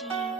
心。